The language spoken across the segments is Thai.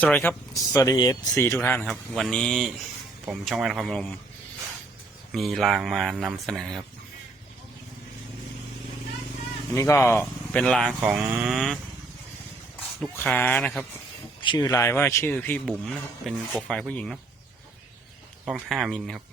สวัสดีครับ สวัสดีเอฟซีทุกท่านครับ วันนี้ผมช่องวันความลมมีรางมานำเสนอครับ อันนี้ก็เป็นรางของลูกค้านะครับ ชื่อรายว่าชื่อพี่บุ๋มนะครับ เป็นโปรไฟล์ผู้หญิงเนาะกล้องห้ามิลครับ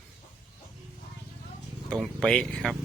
ตรงเป๊ะครับ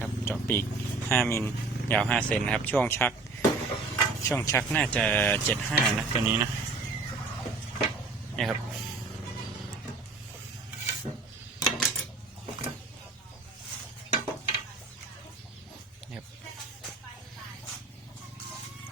ครับเจาะปีก 5มิลยาว5เซนนะครับ ช่วงชัก ช่วงชักน่าจะ 75 นะตัวนี้นะนี่ครับ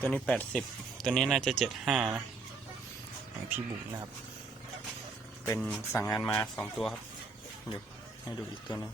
ตัวนี้ 80 ตัวนี้น่าจะ 75 นะของพี่บุ๋มนะครับ เป็นสั่งงานมา 2 ตัวครับ เดี๋ยวให้ดูอีกตัวหนึง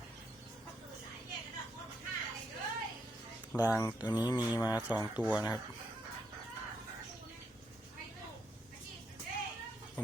รางตัวนี้มีมาสองตัวนะครับ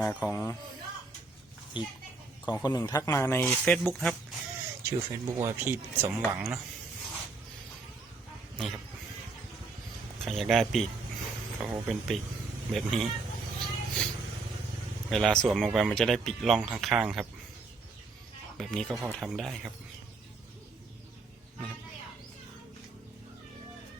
มาของอีกของคนหนึ่งทักมาใน Facebook ครับ ชื่อ Facebook ว่าพี่สมหวังเนาะนี่ครับ ใครอยากได้ปีกเขาเป็นปีกแบบนี้ เวลาสวมลงไปมันจะได้ปีกล่องข้างๆครับ แบบนี้ก็พอทำได้ครับนะครับ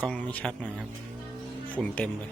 กล้องไม่ชัดหน่อยครับ ฝุ่นเต็มเลย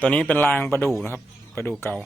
ตัวนี้เป็นรางประดู่นะครับ ประดู่เก่า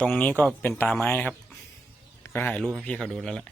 ตรงนี้ก็เป็นตาไม้นะครับ ก็ถ่ายรูปให้พี่เขาดูแล้วแหละ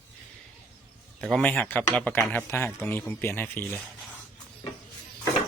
แต่ก็ไม่หักครับ รับประกันครับ ถ้าหักตรงนี้ผมเปลี่ยนให้ฟรีเลย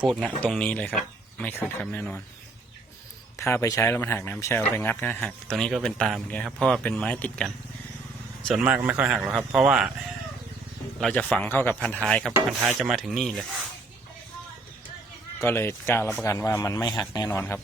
พูดนะตรงนี้เลยครับ ไม่คืนครับแน่นอน ถ้าไปใช้แล้วมันหักน้ำแช่อไปงัดก็หัก ตัวนี้ก็เป็นตาเหมือนกันครับ เพราะว่าเป็นไม้ติดกัน ส่วนมากก็ไม่ค่อยหักหรอกครับ เพราะว่า เราจะฝังเข้ากับพันท้ายครับพันท้ายจะมาถึงนี่เลย ก็เลยกล้ารับประกันว่ามันไม่หักแน่นอนครับ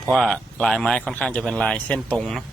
เพราะว่าลายไม้ค่อนข้างจะเป็นลายเส้นตรงเนาะ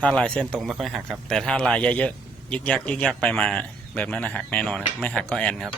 ถ้าลายเส้นตรงไม่ค่อยหักครับ แต่ถ้าลายเยอะๆยึกยักยึกยักไปมาแบบนั้นนะหักแน่นอนครับไม่หักก็แอนครับ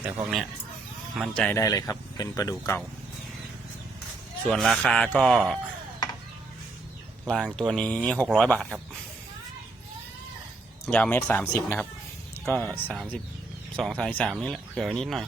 แต่พวกเนี้ยมั่นใจได้เลยครับ เป็นประดูเก่า ส่วนราคาก็รางตัวนี้หกร้อยบาทครับ ยาวเมตรสามสิบนะครับ ก็สามสิบสองสายสามนี่แหละเผื่อนิดหน่อย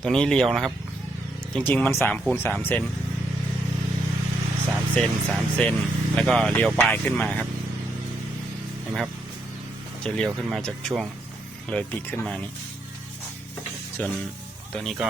ตัวนี้เรียวนะครับ จริง ๆ มันสามคูณสามเซนสามเซนสามเซนแล้วก็เรียวปลายขึ้นมาครับ เห็นไหมครับ จะเรียวขึ้นมาจากช่วงเลยปีกขึ้นมานี้ส่วนตัวนี้ก็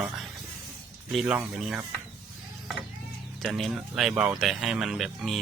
รีดล่องแบบนี้นะครับ จะเน้นไล่เบาแต่ให้มันแบบมี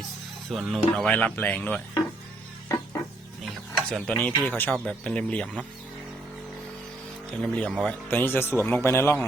ส่วนนูนเอาไว้รับแรงด้วย ส่วนตัวนี้พี่เขาชอบแบบเป็นเหลี่ยมๆเนาะเป็นเหลี่ยมๆเอาไว้ ตัวนี้จะสวมลงไปในร่อง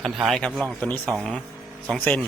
พันท้ายครับร่องตัวนี้สองสองเซน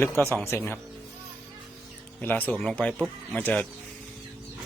ลึกก็สองเซนครับ เวลาสวมลงไปปุ๊บมันจะ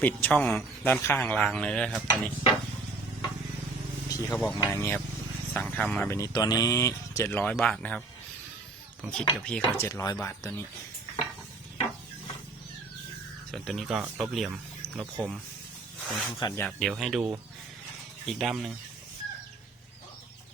ปิดช่องด้านข้างรางเลยนะครับตัวนี้ พี่เขาบอกมาอย่างนี้ครับ สั่งทำมาแบบนี้ตัวนี้เจ็ดร้อยบาทนะครับ ผมคิดกับพี่เขาเจ็ดร้อยบาทตัวนี้ ส่วนตัวนี้ก็ลบเหลี่ยม ลบคมเป็นคำขัดหยาบเดี๋ยวให้ดูอีกด้ามหนึ่ง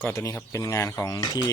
ก็ตัวนี้ครับเป็นงานของพี่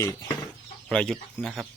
ประยุทธ์นะครับ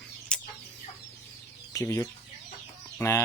พี่ประยุทธ์นะ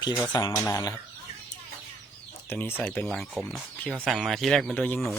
พี่เขาสั่งมานานแล้วครับ ตัวนี้ใส่เป็นรางกลมเนาะพี่เขาสั่งมาที่แรกเป็นตัวยิงหนู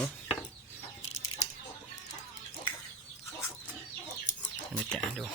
อันนี้แกะดู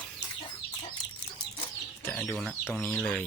แกะดูนะตรงนี้เลย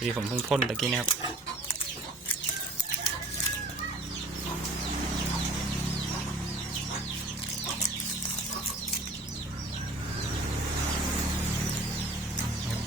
พอดีผมเพิ่งพ่นตะกี้นะครับ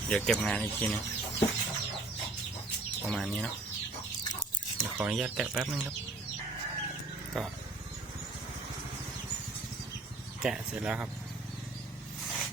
เดี๋ยวเก็บงานอีกทีนึงประมาณนี้เนาะเดี๋ยวขออนุญาตแกะแป๊บนึงครับ ก็ แกะเสร็จแล้วครับ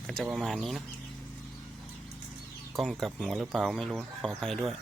ก็จะประมาณนี้เนาะ กล้องกับหัวหรือเปล่าไม่รู้ขออภัยด้วย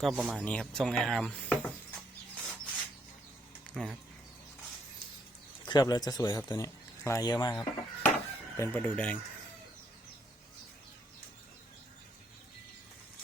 ก็ประมาณนี้ครับทรงไออาร์มนะครับเคลือบแล้วจะสวยครับตัวนี้ ลายเยอะมากครับ เป็นประดูแดง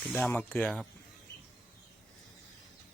พิด้ามมะเกลือครับ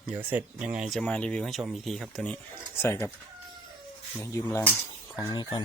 เดี๋ยวเสร็จยังไงจะมารีวิวให้ชมอีกทีครับตัวนี้ใส่กับเดี๋ยวยืมรังของนี้ก่อน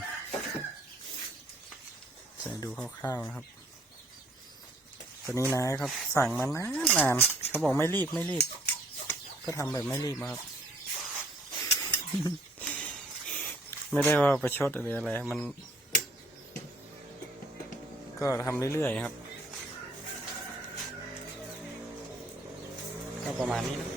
ใส่ดูคร่าวๆนะครับ ตัวนี้นะครับ สั่งมานานนานเขาบอกไม่รีบไม่รีบ ก็ทำแบบไม่รีบครับ ไม่ได้ว่าประชดหรืออะไร มัน ก็ทำเรื่อยๆครับ ก็ประมาณนี้นะ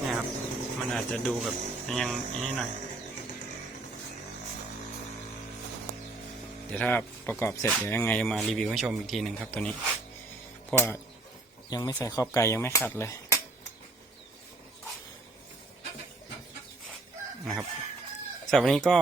เนี่ยครับ มันอาจจะดูแบบยังนนี้หน่อย เดี๋ยวถ้าประกอบเสร็จเดี๋ยวยังไงมารีวิวให้ชมอีกทีหนึ่งครับตัวนี้ เพราะยังไม่ใส่ครอบไก่ยังไม่ขัดเลยนะครับสำหรับวันนี้ก็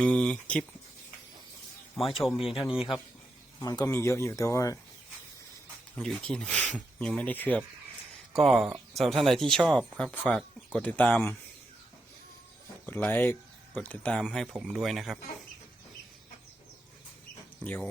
มีคลิปมาชมเพียงเท่านี้ครับ มันก็มีเยอะอยู่แต่ว่ามันอยู่อีกที่หนึงยังไม่ได้เคลือบ ก็สำหรับท่านใดที่ชอบครับ ฝากกดติดตาม กดไลค์ กดติดตามให้ผมด้วยนะครับ เดี๋ยว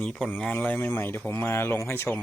มีผลงานอะไรใหม่ๆเดี๋ยวผมมาลงให้ชม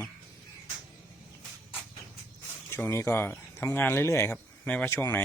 ช่วงนี้ก็ทำงานเรื่อยๆครับ ไม่ว่าช่วงไหน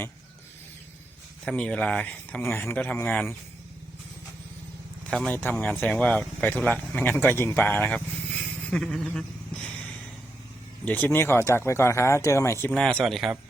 ถ้ามีเวลาทำงานก็ทำงาน ถ้าไม่ทำงานแสดงว่าไปธุระไม่งั้นก็ยิงปลานะครับ เดี๋ยวคลิปนี้ขอจากไปก่อนครับ เจอกันใหม่คลิปหน้าสวัสดีครับ